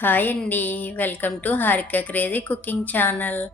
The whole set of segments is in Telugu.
హాయ్ అండి. Welcome to Harika crazy cooking channel.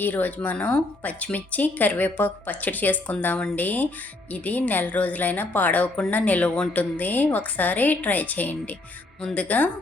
ఈరోజు మనం పచ్చిమిర్చి కరివేపాకు పచ్చడి చేసుకుందామండి. ఇది నెల రోజులైనా పాడవకుండా నిల్వ ఉంటుంది. ఒకసారి ట్రై చేయండి. ముందుగా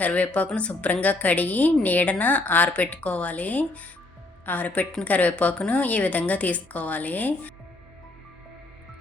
కరివేపాకును శుభ్రంగా కడిగి నీడన ఆరపెట్టుకోవాలి. ఆరపెట్టిన కరివేపాకును ఈ విధంగా తీసుకోవాలి.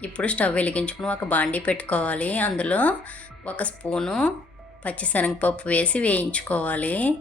ఇప్పుడు స్టవ్ వెలిగించుకుని ఒక బాండీ పెట్టుకోవాలి. అందులో ఒక స్పూను పచ్చిశనగపప్పు వేసి వేయించుకోవాలి.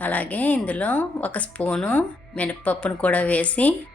అలాగే ఇందులో ఒక స్పూను మినపప్పును కూడా వేసి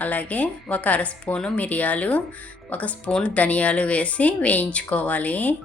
అలాగే ఒక అర స్పూను మిరియాలు ఒక స్పూన్ ధనియాలు వేసి వేయించుకోవాలి.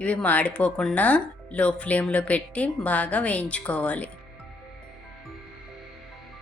ఇవి మాడిపోకుండా లో ఫ్లేమ్లో పెట్టి బాగా వేయించుకోవాలి.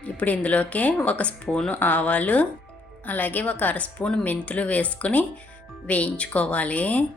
ఇప్పుడు ఇందులోకి ఒక స్పూను ఆవాలు అలాగే ఒక అర స్పూన్ మెంతులు వేసుకుని వేయించుకోవాలి.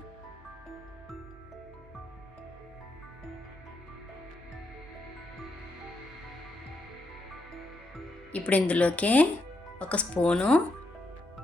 ఇప్పుడు ఇందులోకి ఒక స్పూను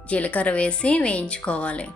జీలకర్ర వేసి వేయించుకోవాలి.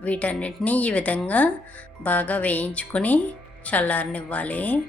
వీటన్నిటిని ఈ విధంగా బాగా వేయించుకుని చల్లారనివ్వాలి.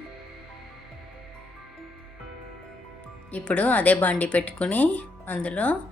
ఇప్పుడు అదే బండి పెట్టుకుని అందులో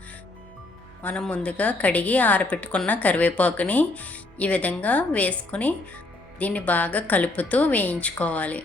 మనం ముందుగా కడిగి ఆరబెట్టుకున్న కరివేపాకుని ఈ విధంగా వేసుకుని దీన్ని బాగా కలుపుతూ వేయించుకోవాలి.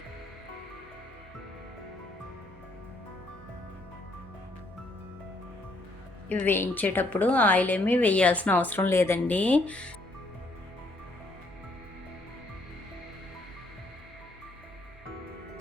ఇవి వేయించేటప్పుడు ఆయిల్ ఏమీ వేయాల్సిన అవసరం లేదండి.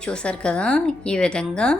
చూసారు కదా? ఈ విధంగా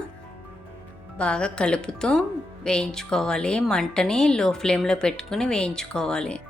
బాగా కలుపుతూ వేయించుకోవాలి. మంటని లో ఫ్లేమ్లో పెట్టుకుని వేయించుకోవాలి.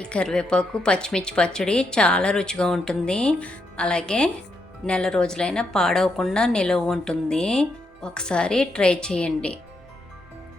ఈ కరివేపాకు పచ్చిమిర్చి పచ్చడి చాలా రుచిగా ఉంటుంది. అలాగే నెల రోజులైనా పాడవకుండా నిలవ ఉంటుంది. ఒకసారి ట్రై చేయండి.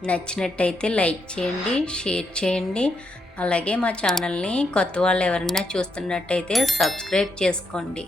నచ్చినట్టయితే లైక్ చేయండి షేర్ చేయండి. అలాగే మా ఛానల్ని కొత్త వాళ్ళు ఎవరైనా చూస్తున్నట్టయితే సబ్స్క్రైబ్ చేసుకోండి.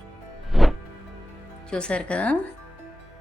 చూసారు కదా?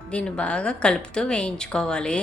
దీన్ని బాగా కలుపుతూ వేయించుకోవాలి.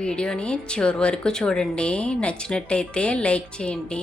వీడియోని చివరి వరకు చూడండి. నచ్చినట్టయితే లైక్ చేయండి.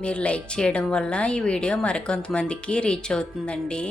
మీరు లైక్ చేయడం వల్ల ఈ వీడియో మరికొంతమందికి రీచ్ అవుతుందండి.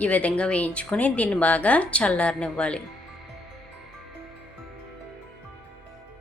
ఈ విధంగా వేయించుకొని దీన్ని బాగా చల్లారనివ్వాలి.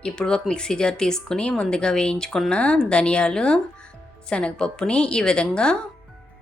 ఇప్పుడు ఒక మిక్సీ జార్ తీసుకుని ముందుగా వేయించుకున్న ధనియాలు శనగపప్పుని ఈ విధంగా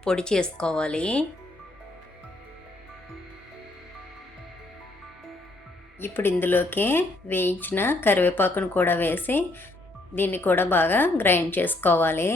పొడి చేసుకోవాలి. ఇప్పుడు ఇందులోకి వేయించిన కరివేపాకును కూడా వేసి దీన్ని కూడా బాగా గ్రైండ్ చేసుకోవాలి.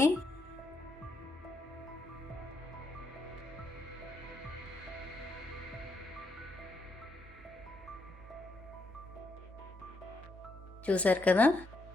చూసారు కదా?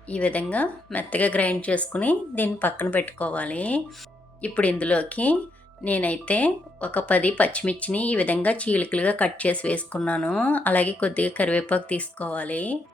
ఈ విధంగా మెత్తగా గ్రైండ్ చేసుకుని దీన్ని పక్కన పెట్టుకోవాలి. ఇప్పుడు ఇందులోకి నేనైతే ఒక పది పచ్చిమిర్చిని ఈ విధంగా చీలికలుగా కట్ చేసి వేసుకున్నాను. అలాగే కొద్దిగా కరివేపాకు తీసుకోవాలి.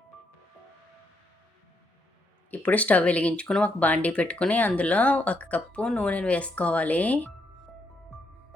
ఇప్పుడు స్టవ్ వెలిగించుకుని ఒక బాండీ పెట్టుకుని అందులో ఒక కప్పు నూనెను వేసుకోవాలి.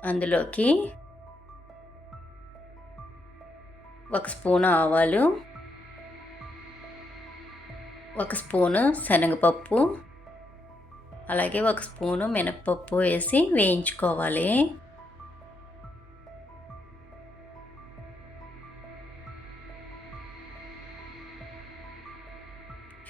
అందులోకి ఒక స్పూన్ ఆవాలు ఒక స్పూను శనగపప్పు అలాగే ఒక స్పూను మినప్పప్పు వేసి వేయించుకోవాలి.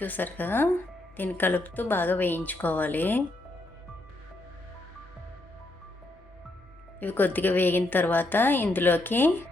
చూసారు కదా దీన్ని కలుపుతూ బాగా వేయించుకోవాలి. ఇవి కొద్దిగా వేగిన తర్వాత ఇందులోకి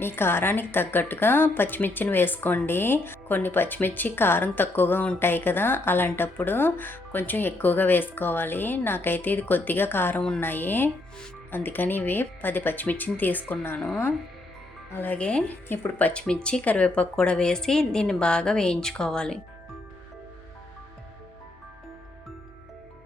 మీ కారానికి తగ్గట్టుగా పచ్చిమిర్చిని వేసుకోండి. కొన్ని పచ్చిమిర్చి కారం తక్కువగా ఉంటాయి కదా అలాంటప్పుడు కొంచెం ఎక్కువగా వేసుకోవాలి. నాకైతే ఇది కొద్దిగా కారం ఉన్నాయి. అందుకని ఇవి పది పచ్చిమిర్చిని తీసుకున్నాను. అలాగే ఇప్పుడు పచ్చిమిర్చి కరివేపాకు కూడా వేసి దీన్ని బాగా వేయించుకోవాలి.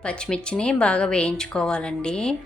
పచ్చిమిర్చిని బాగా వేయించుకోవాలండి.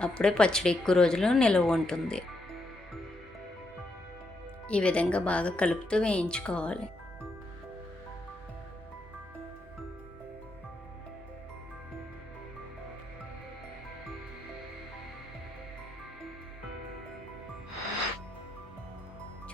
అప్పుడే పచ్చడి ఎక్కువ రోజులు నిల్వ ఉంటుంది. ఈ విధంగా బాగా కలుపుతూ వేయించుకోవాలి.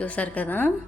చూసారు కదా?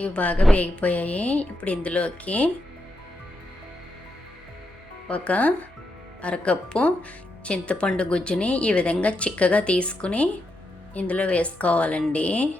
ఇవి బాగా వేగిపోయాయి. ఇప్పుడు ఇందులోకి ఒక అరకప్పు చింతపండు గుజ్జుని ఈ విధంగా చిక్కగా తీసుకుని ఇందులో వేసుకోవాలండి.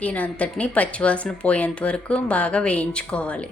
దీని అంతటిని పచ్చివాసన పోయేంత వరకు బాగా వేయించుకోవాలి.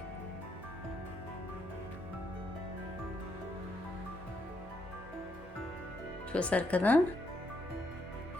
చూసారు కదా?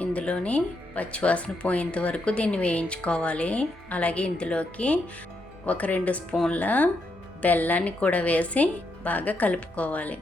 ఇందులోని పచ్చివాసన పోయేంత వరకు దీన్ని వేయించుకోవాలి. అలాగే ఇందులోకి ఒక రెండు స్పూన్ల బెల్లాన్ని కూడా వేసి బాగా కలుపుకోవాలి.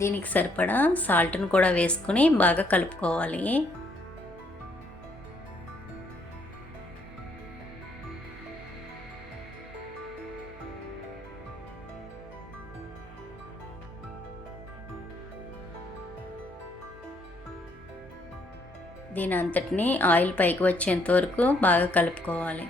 దీనికి సరిపడా సాల్ట్ని కూడా వేసుకుని బాగా కలుపుకోవాలి. దీని అంతటిని ఆయిల్ పైకి వచ్చేంత వరకు బాగా కలుపుకోవాలి.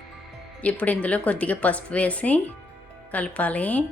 ఇప్పుడు ఇందులో కొద్దిగా పసుపు వేసి కలపాలి.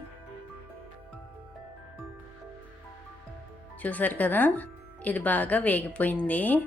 చూసారు కదా? ఇది బాగా వేగిపోయింది.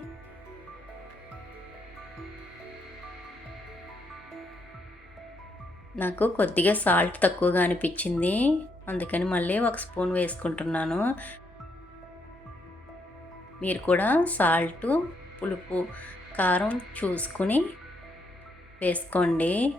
నాకు కొద్దిగా సాల్ట్ తక్కువగా అనిపించింది. అందుకని మళ్ళీ ఒక స్పూన్ వేసుకుంటున్నాను. మీరు కూడా సాల్ట్ పులుపు కారం చూసుకుని వేసుకోండి.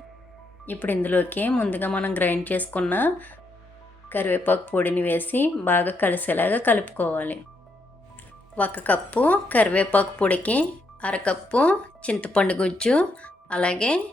ఇప్పుడు ఇందులోకి ముందుగా మనం గ్రైండ్ చేసుకున్న కరివేపాకు పొడిని వేసి బాగా కలిసేలాగా కలుపుకోవాలి. ఒక కప్పు కరివేపాకు పొడికి అరకప్పు చింతపండు గుజ్జు అలాగే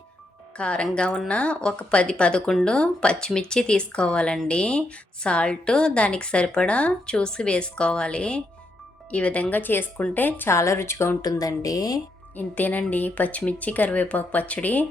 కారంగా ఉన్న ఒక పది పదకొండు పచ్చిమిర్చి తీసుకోవాలండి. సాల్ట్ దానికి సరిపడా చూసి వేసుకోవాలి. ఈ విధంగా చేసుకుంటే చాలా రుచిగా ఉంటుందండి. ఇంతేనండి పచ్చిమిర్చి కరివేపాకు పచ్చడి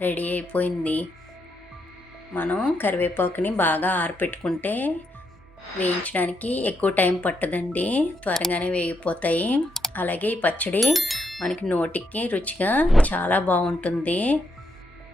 రెడీ అయిపోయింది. మనం కరివేపాకుని బాగా ఆరపెట్టుకుంటే వేయించడానికి ఎక్కువ టైం పట్టదండి. త్వరగానే వేగిపోతాయి. అలాగే ఈ పచ్చడి మనకి నోటికి రుచిగా చాలా బాగుంటుంది.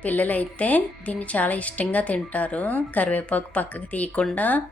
పిల్లలైతే దీన్ని చాలా ఇష్టంగా తింటారు. కరివేపాకు పక్కకు తీయకుండా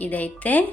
ఇదైతే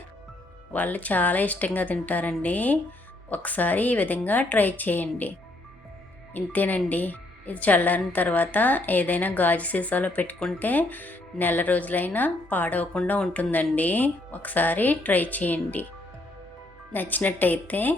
వాళ్ళు చాలా ఇష్టంగా తింటారండి. ఒకసారి ఈ విధంగా ట్రై చేయండి. ఇంతేనండి. ఇది చల్లారిన తర్వాత ఏదైనా గాజు సీసాలో పెట్టుకుంటే నెల రోజులైనా పాడవకుండా ఉంటుందండి. ఒకసారి ట్రై చేయండి. నచ్చినట్టయితే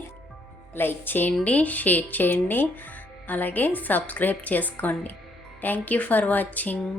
లైక్ చేయండి షేర్ చేయండి. అలాగే సబ్స్క్రైబ్ చేసుకోండి. Thank you for watching.